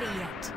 ready yet.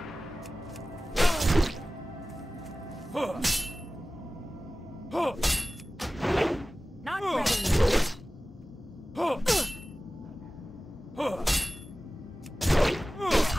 Not ready yet.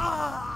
I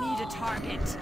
need a target.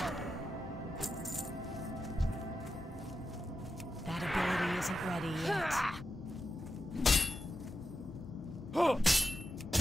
That ability isn't ready yet.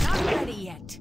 Not ready yet.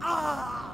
That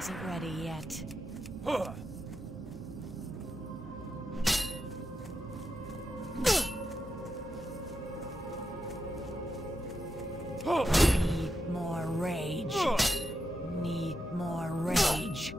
isn't ready yet. Need more rage. Need more rage.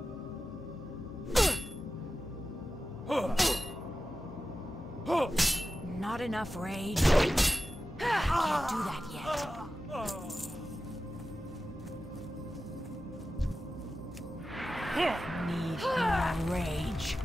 Not enough rage. I can't do that yet. Need more rage.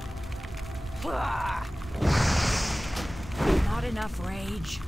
Not enough rage.